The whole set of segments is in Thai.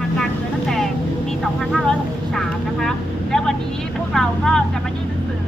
ทางการเมืองตั้งแต่ปี 2563 นะคะ และวันนี้พวกเราก็จะมายื่นหนังสือ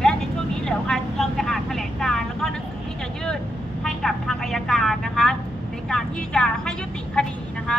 และในช่วงนี้เดี๋ยวเราจะอ่านแถลงการ์แล้วก็หนังสือที่จะยื่นให้กับทางอายการนะคะ ในการที่จะให้ยุติคดีนะคะ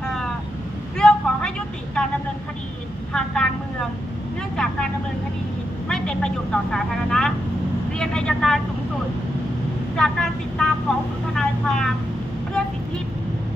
เเรื่องของให้ยุติการดำเนินคดีทางการเมือง เนื่องจากการดำเนินคดีไม่เป็นประโยชน์ต่อสาธารณะ เรียนอายการสูงสุด จากการติดตามของศูนทนายความเพื่อสิทธิ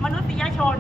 มนุษยชน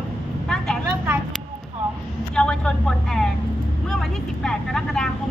ตั้งแต่เริ่มการชุมนุมของเยา วชนปลดแอกเมื่อวันที่ 18 กรกฎาคม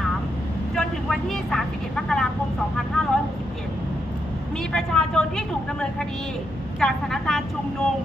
2563 จนถึงวันที่ 31 มกราคม 2567 มีประชาชนที่ถูกดำเนินคดีจากสถานการณ์ชุมนุม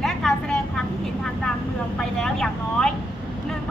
และการแสดงความคิดเห็นทางการเมืองไปแล้วอย่างน้อย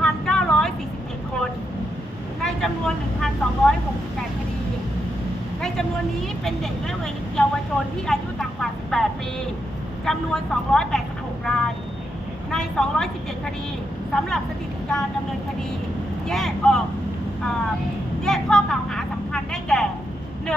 1,947 คน ในจำนวน 1,268 คดี ในจำนวนนี้เป็นเด็กและเยาวชนที่อายุต่ำกว่า 18 ปีจำนวน 286 ราย ใน 217 คดีสำหรับสถิติการดำเนินคดี แยกออกอแยกข้อกล่าวหาสำคัญได้แก่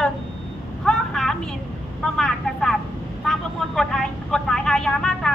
1. ข้อหาหมิ่นประมาทกษัตริย์ ตามประมวลกฎอายกฎหมายอาญามาตรา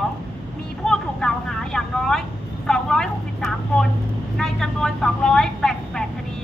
112 มีผู้ถูกกล่าวหาอย่างน้อย 263 คน ในจำนวน 288 คดี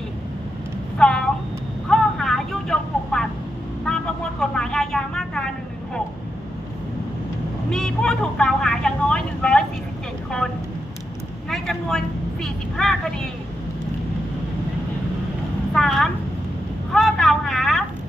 2. ข้อหายุยงปลุกปั่นตามประมวลกฎหมายอาญามาตรา 116 มีผู้ถูกกล่าวหาอย่างน้อย 147 คน ในจำนวน 45 คดี 3. ข้อกล่าวหา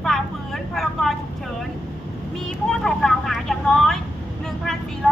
ฝ่าฝืนพรกฉุกเฉิน มีผู้ถูกกล่าวหาอย่างน้อย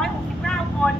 1,469 คน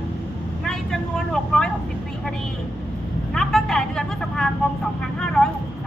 ในจำนวน 664 คดี นับตั้ง แต่เดือนพฤษภาคม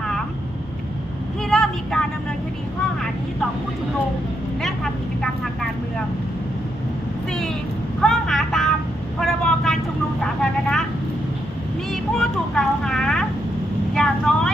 2563 ที่เริ่มมีการดำเนินคดีข้อหานี้ต่อผู้ชุมนุมและทำกิจกรรมทางการเมือง 4. ข้อหาตามพรบการชุมนุมสาธารณะ มีผู้ถูกกล่าวหาอย่างน้อย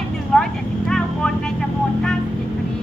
179 คนในจำนวน91 คดี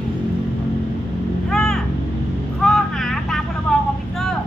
5. ข้อหาตามพรบคอมพิวเตอร์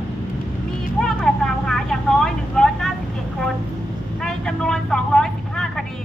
มีผู้ถูกกล่าวหาอย่างน้อย 197 คน ในจำนวน 215 คดี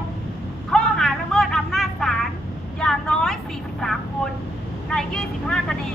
6. ข้อหาละเมิดอำนาจศาลอย่างน้อย 43 คน ใน 25 คดี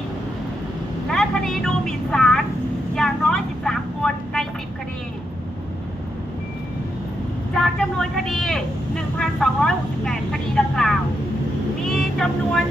และคดีดูหมิ่นศาลอย่างน้อย 13 คนใน 10 คดี จากจำนวนคดี 1,268 คดีดังกล่าว มีจำนวน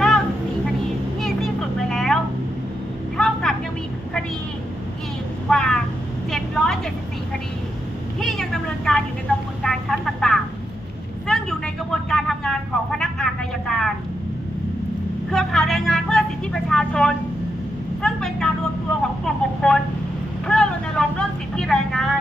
494 คดีที่สิ้นสุดไปแล้ว เท่ากับยังมีคดีอีกกว่า 774 คดี ที่ยังดำเนินการอยู่ในกระบวนการชั้นต่างๆ ซึ่งอยู่ในกระบวนการทำงานของพนักงานอายการ เครือข่ายแรงงานเพื่อสิทธิประชาชน ซึ่งเป็นการรวมตัวของกลุ่มบุคคล เพื่อรณรงค์เรื่องสิทธิแรงงาน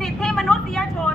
สิทธิมนุษยชน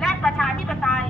และประชาธิปไตย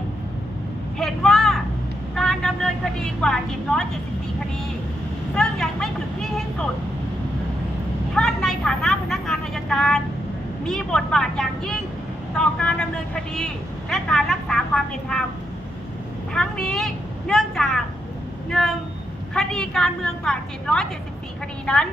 เห็นว่าการดำเนินคดี กว่า 774 คดี ซึ่งยังไม่ถึงที่สิ้นสุด ท่านในฐานะพนักงานอายการ มีบทบาทอย่างยิ่งต่อการดำเนินคดี และการรักษาความเป็นธรรม ทั้งนี้เนื่องจาก 1. คดีการเมืองกว่า 774 คดีนั้น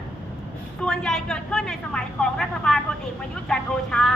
ส่วนใหญ่เกิดขึ้นในสมัยของรัฐบาลพลเอกประยุทธ์จันทร์โอชา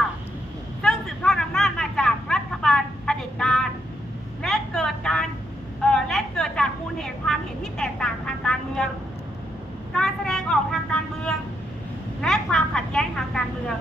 ซึ่งสืบทอดอำนาจมาจากรัฐบาลเผด็จการ และเกิดการเอ่อและเกิดจากมู็นที่แตกต่างทางการเมือง การแสดงออกทางการเมือง และความขัดแย้งทางการเมือง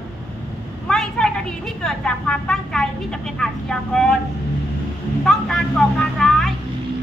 ไม่ใช่คดีที่เกิดจากความตั้งใจที่จะเป็นอาชญากร ต้องการก่อการร้าย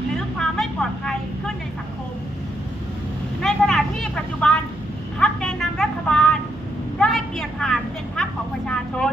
หรือความไม่ปลอดภัยขึ้นในสังคม ในขณะที่ปัจจุบันพักแกนนำรัฐบาล ได้เปลี่ยนผ่านเป็นพักของประชาชน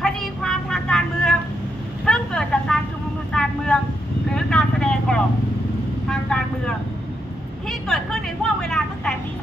คดีความ เมือง ที่เกิดขึ้นในห่วงเวลาตั้งแต่ปี 2563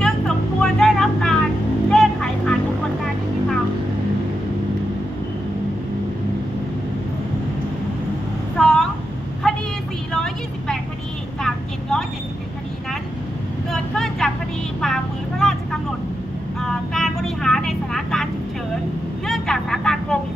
จึงสมควรได้รับการแก้ไขผ่านกระบวนการยุติธรรม 2. คดี 428 คดีจาก 771 คดีนั้น เกิดขึ้นจากคดีฝ่าฝืนพระราชกำหนดการบริหารในสถานการณ์ฉุกเฉิน เนื่องจากสถานการณ์โควิด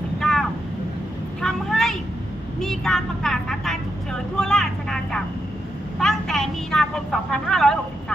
-19 ทำให้ มีการประกาศสถานการณ์ฉุกเฉินทั่วราชอาณาจักรตั้งแต่มีนาคม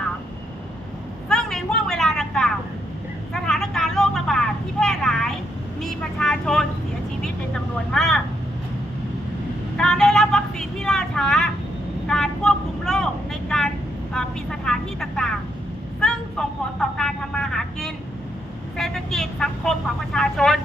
2563 ซึ่งในห่วงเวลาดังกล่าว สถานการณ์โรคระบาดที่แพร่หลาย มีประชาชนเสียชีวิตเป็นจำนวนมาก การได้รับวัคซีนที่ล่าช้า การควบคุมโรคในการเอ่อปิดสถานที่ต่างๆ ซึ่ง ส่งผลต่อการทำมาหากิน เศรษฐกิจสังคมของประชาชน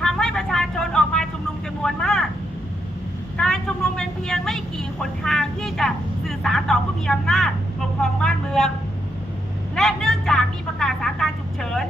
ทำให้ประชาชนออกมาชุมนุมจำนวนมาก การชุมนุมเป็นเพียงไม่กี่หนทางที่จะสื่อสารต่อผู้มีอำนาจปกครองบ้านเมือง และเนื่องจากมีประกาศสถานการณ์ฉุกเฉิน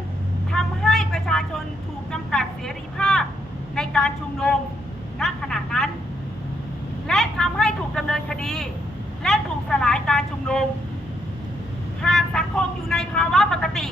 ทำให้ประชาชนถูกจำกัดเสรีภาพในการชุมนุมณขณะนั้น และทำให้ถูกดำเนินคดี และถูกสลายการชุมนุม หากสังคมอยู่ในภาวะปกติ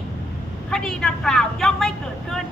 คดีดังกล่าวย่อมไม่เกิดขึ้น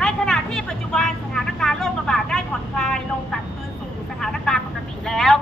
ในขณะที่ปัจจุบันสถานการณ์โรคระบาดได้ผ่อนคลายลงกลับคืนสู่สถานการณ์ปกติแล้ว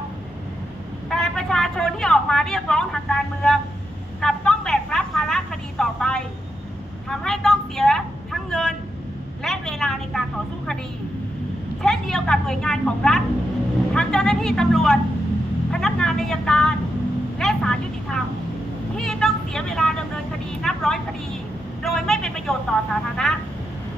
แต่ประชาชนที่ออกมาเรียกร้องทางการเมืองกลับต้องแบกรับภาระคดีต่อไปทำให้ต้องเสียทั้งเงิน และเวลา ในการต่อสู้คดี เช่นเดียวกับหน่วยงานของรัฐทั้งเจ้าหน้าที่ตำรวจ พนักงานอัยการ และศาลยุติธรรม ที่ต้องเสียเวลาดำเนินคดีนับร้อยคดี โดยไม่เป็นประโยชน์ต่อสาธารณะ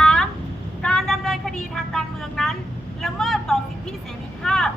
3. การดำเนินคดีทางการเมืองนั้นละเมิดต่อสิทธิเสรีภาพ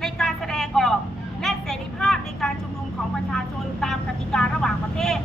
ในการแสดงออกและเสรีภาพในการชุมนุมของประชาชนตามกติการะหว่างประเทศ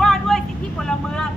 ว่าด้วยสิทธิพลเมือง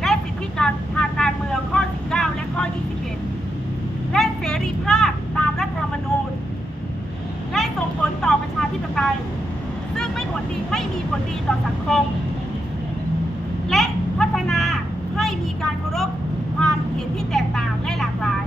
และสิทธิการทางการเมืองข้อ 19 และข้อ 21 และเส รีภาพตามรัฐธรรมนูญและส่งผลต่อประชาธิปไตย ซึ่งไม่ผลดีไม่มีผลดีต่อสังคม และพัฒนาให้มีการเคารพความเห็นที่แตกต่างและหลากหลาย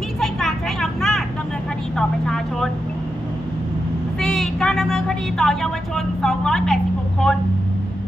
มิใช่การใช้อำนาจดำเนินคดีต่อประชาชน 4. การดำเนินคดีต่อเยาวชน 286 คน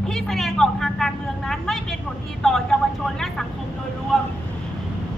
ที่แสดงออกทางการเมืองนั้นไม่เป็นผลดีต่อเยาวชนและสังคมโดยรวม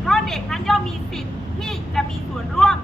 เพราะเด็กนั้นย่อมมีสิทธิ์ ที่จะมีส่วนร่วม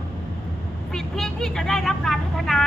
สิทธิที่จะได้รับการพัฒนา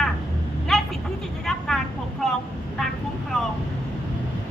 และสิทธิที่จะได้รับการปกครองการคุ้มครอง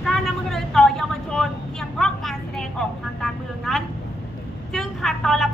การดำเนินคดีต่อเยาวชนเพียงเพราะการแสดงออกทางการเมืองนั้น จึงขัดต่อหลัก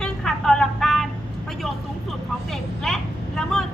จึงขัดต่อหลักการประโยชน์สูงสุดของเด็กและละเมิด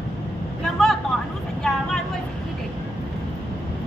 ละเมิดต่ออนุสัญญาว่าด้วยสิทธิเด็ก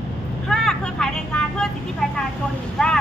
5. เครือข่ายแรงงานเพื่อสิทธิประชาชนเห็นว่า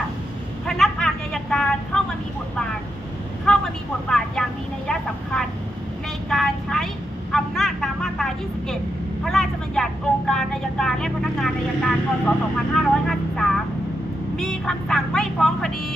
พนักงานอัยการเข้ามามี มามีบทบาทอย่างมีนัยสำคัญ ในการใช้อำนาจตามมาตรา 21 พระราชบัญญัติองค์การอายการและพนักงานอายการพศ 2553 มีคำสั่งไม่ฟ้องคดี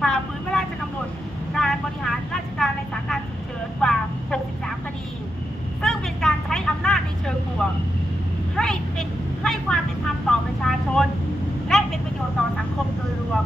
ฝ่าฝืนพระราชกำหนดการบริหารราชการในสถานการณ์ฉุกเฉินกว่า 63 คดี ซึ่งเป็นการใช้อำนาจในเชิงบวก ให้เป็นให้ความเป็นธรรมต่อประชาชน และเป็นประโยชน์ต่อสังคมโดยรวม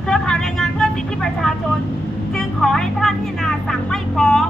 เครือข่ายแรงงานเพื่อสิทธิประชาชน จึงขอให้ท่านพิจารณาสั่งไม่ฟ้อง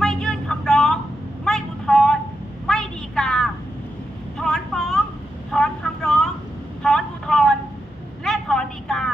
ไม่ยื่นคำร้อง ไม่อุทธรณ์ไม่ดีกา ถอนฟ้อง ถอนคำร้อง ถอนอุทธรณ์และถอนดีกา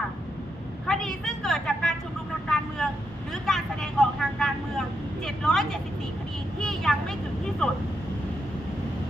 คดีซึ่งเกิดจากการชุมนุมทางการเมือง หรือการแสดงออกทางการเมือง 774 คดีที่ยังไม่ถึงที่สุด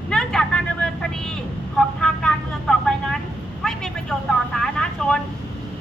เนื่องจากการดำเนินคดีของทางการเมืองต่อไปนั้น ไม่เป็นประโยชน์ต่อสาธารณชน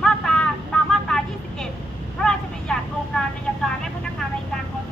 มาตราตามมาตรา 21 พระราชบัญญัติองค์การอัยการและพนักงานอัยการพศ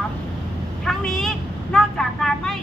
2553 ทั้งนี้นอกจากการไม่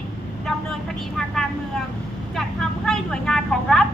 ดำเนินคดีทางการเมือง จะทำให้หน่วยงานของรัฐ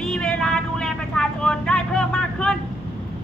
มีเวลาดูแลประชาชนได้เพิ่มมากขึ้น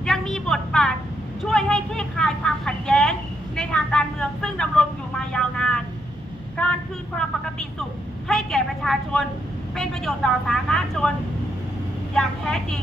ยังมีบทบาทช่วยให้คลี่คลายความขัดแย้ง ในทางการเมืองซึ่งดำรงอยู่มายาวนาน การคืนความปกติสุขให้แก่ประชาชน เป็นประโยชน์ต่อสาธารณชน อย่างแท้จริง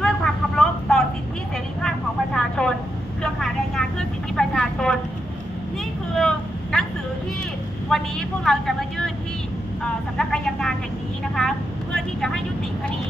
ด้วยความเคารพต่อสิทธิเสรีภาพของประชาชน เครือข่ายแรงงานเพื่อสิทธิประชาชน นี่คือหนังสือที่วันนี้พวกเราจะมายื่นที่สำนักอายการแห่งนี้นะคะ เพื่อที่จะให้ยุติคดี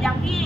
อย่างที่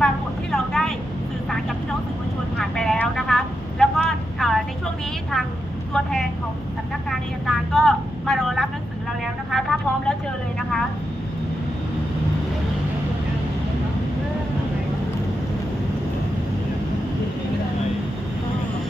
ปรากฏที่เราได้สื่อสารกับพี่น้องสื่อมวลชนผ่านไปแล้วนะคะ ในช่วงนี้ทางตัวแทนของสำนักงานอายการก็มารอรับหนังสือเราแล้วนะคะ ถ้าพร้อมแล้วเจอเลยนะคะ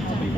จะเป็น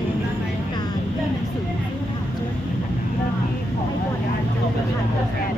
การยื่นหนังสือทำธุรกิจให้ตัวเอข่ายตัวแทน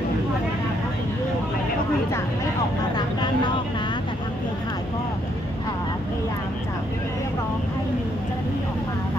ก็คือจะไม่ออกมารับด้านนอกนะ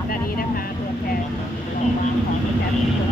หน้านี้นะคะตัวแทนของมาของตัวแทนที่ตัว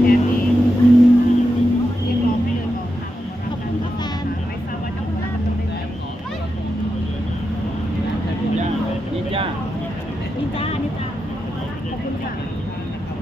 แทนที่เรียกร้องให้เดินออกทาขอบคุณมาบว่านี่จ้านี่จ้านี่จ้าขอบคุณค่ะ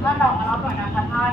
ท่านดอกมาแล้วก่อนนะคะท่าน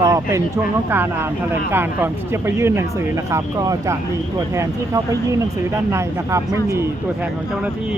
ก็เป็นช่วงต้องการอ่านแถลงการก่อนที่จะไปยื่นหนังสือนะครับ ก็จะมีตัวแทนที่เข้าไปยื่นหนังสือด้านในนะครับ ไม่มีตัวแทนของเจ้าหน้าที่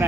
ใน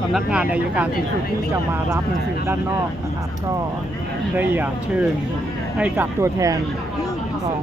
สำนักงานอัยการสูงสุดที่จะมารับหนังสือด้านนอกนะครับ ก็ได้อยากเชิญให้กับตัวแทนของ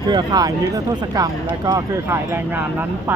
เครือข่ายนิรโทษกรรม และก็เครือข่ายแรงงานนั้นไป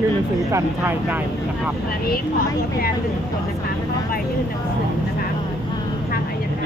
ยื่นหนังสือกันภายในนะครับอันนี้ขอตัวแทนหนึ่งคนนะคะมันต้องไปยื่นหนังสือ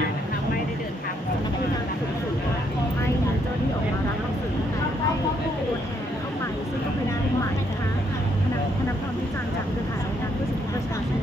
างอานะคะไม่ได้เดินทางมาสำนักงานสูงสุดนะคะให้มีเจ้าหน้าที่ออกมารับหนังสือนะคะให้ตัวแทนเข้าไปซึ่งก็เป็นผู้ใหม่นะคะคณะคณะความวิจารณ์จากเครือข่ายแรงงานเพื่อสิทธิประชาชน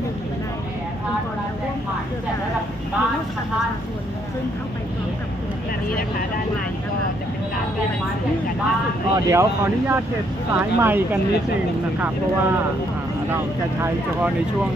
หนึ่งในองค์กรแนวร่วมของเครือข่ายนิรโทษกรรมประชาชนซึ่งเข้าไปพร้อมกับเครืออันนี้นะคะด้านในก็จะเป็นการยื่นหนังสือกันว่าก็เดี๋ยวขออนุญาตเก็บสายไมค์กันนิดนึงนะครับ เพราะว่าอ่าเราจะใช้เฉพาะในช่วง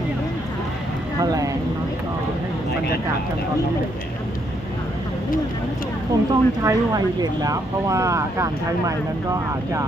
แถลงเนาะ บรรยากาศกันตอนนี้คงต้องใช้ไวเด็ดแล้ว เพราะว่าการใช้ไมค์นั้นก็อาจจะ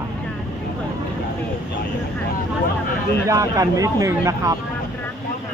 ยุ่งยากกันนิดนึงนะครับ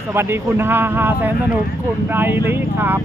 สวัสดีคุณฮาฮาแสนสนุกคุณไอริครับ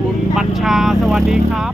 คุณบัญชาสวัสดีครับ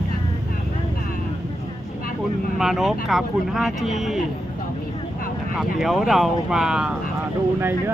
คุณมานพครับคุณ 5G นะ ครับเดี๋ยวเรามาดูในเนื้อ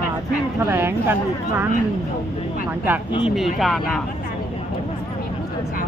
หาที่แถลงกันอีกครั้งหลังจากที่มีการ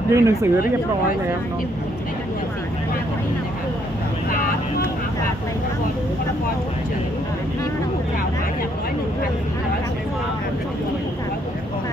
ยื่นหนังสือเรียบร้อยแล้วเนาะในจำนวนสี่ห้าคดีนะคะสามข้อหาฝ่าฝืนพรบพรบฉุกเฉินมีการ้อยสิบห้าคนจำนวนหกร้อยหกสิบคน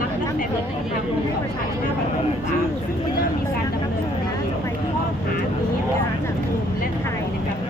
นับตั้งแต่เดือนมีนาร้อยหกสิบสามที่เริ่มมีการดำเนินคดีข้อหานี้นะคะจากกลุ่มและไทยนะทำการเมือง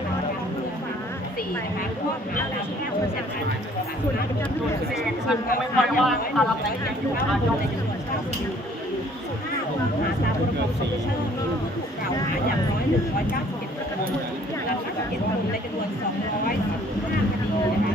สี่นะคะข้อหาตามแก้วเช่นกันส่วนจำนวนสี่ส่วนไม่ค่อยว่างตามแต่ยังอยู่ภายในจำนวนเก้าสิบข้อหาตามพรบคอมพิวเตอร์มีถูกกล่าวหาอย่างน้อย197คนและ51คนในจำนวน215คดีนะคะ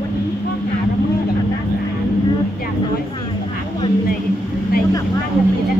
วันนี้ข้อหาละเมิดอำนาจศาลอย่างน้อย4สถานคนในใน25คดีและ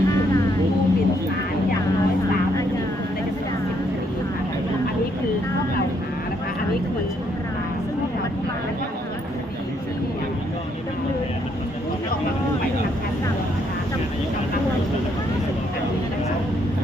ผู้บินศาลอย่างน้อย3คดีในจำนวน10คดีค่ะอันนี้คือข้อกล่าวหานะคะ อันนี้คือ ซึ่งในปัจจุบันนะคะที่ดำเนินผู้ต่อรองหลักฐานจากจำที่ต่อตัวเอง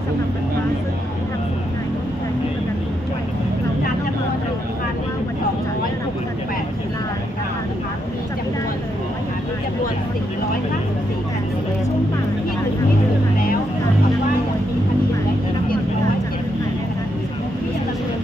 สำหรับบรรดาซึ่งทางสำนักงานก็มีการประกันตัวเรา กา การ ร ดำ ดำ เนิ เนิ น น ค ค ดี ดี การ ว่า นี้ วันที่จะได้รับการ 268คดี ลา นะคะ นะคะ มี จำ จำน ได้ วน เลยว่าอย่างไร จำนวน 494คดี ช่วงบ่าย ที่ ที่ ถึ ถึ ง ง ที่ ที่ สุ สุ ด ด แล้ แล้ว ว ถามว่ายังมีคดีอะไรที่เจ็ดร้อยเจ็ดสิบนะคะที่ยังดำเนิน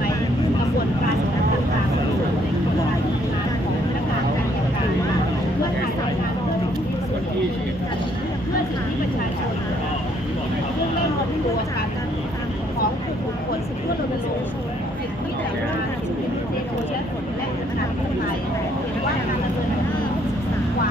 ในกระบวนการต่างๆในส่วนในกระบวนการของพนักงานการจัดการเพื่อการรายงานเพื่อสิทธิเพื่อสิทธิประชาชนเตัวการตามของผู้บุคคลสิทธิเพื่อรณรงค์สิทธิแต่ละการสิทธิเอกชนผลและพัฒนาผู้ไทยเห็นว่าการดำเนินการกว่า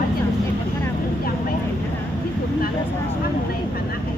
777มกราคมยังไม่เสร็จนะคะที่สุดนั้นช่านในฐานะ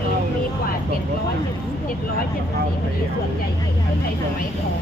ปีปีกว่า700-740ปีส่วนใหญ่คือในสมัยของ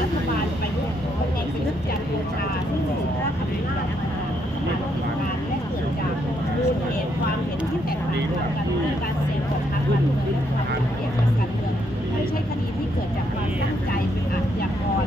รัฐบาลประยุทธ์พลเอกประยุทธ์จันทร์โอชาซึ่งสืบทอดอำนาจนะคะมาปฏิการและเกิดจากมูลเหตุความเห็นที่แตกต่างกันในการเสพของทางการเมืองและความขัดแย้งทางการเมืองไม่ใช่คดีที่เกิดจากความตั้งใจเป็นอาชญากร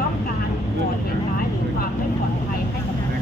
ต้องการก่อเหตุร้ายหรือความไม่ปลอดภัยให้กับ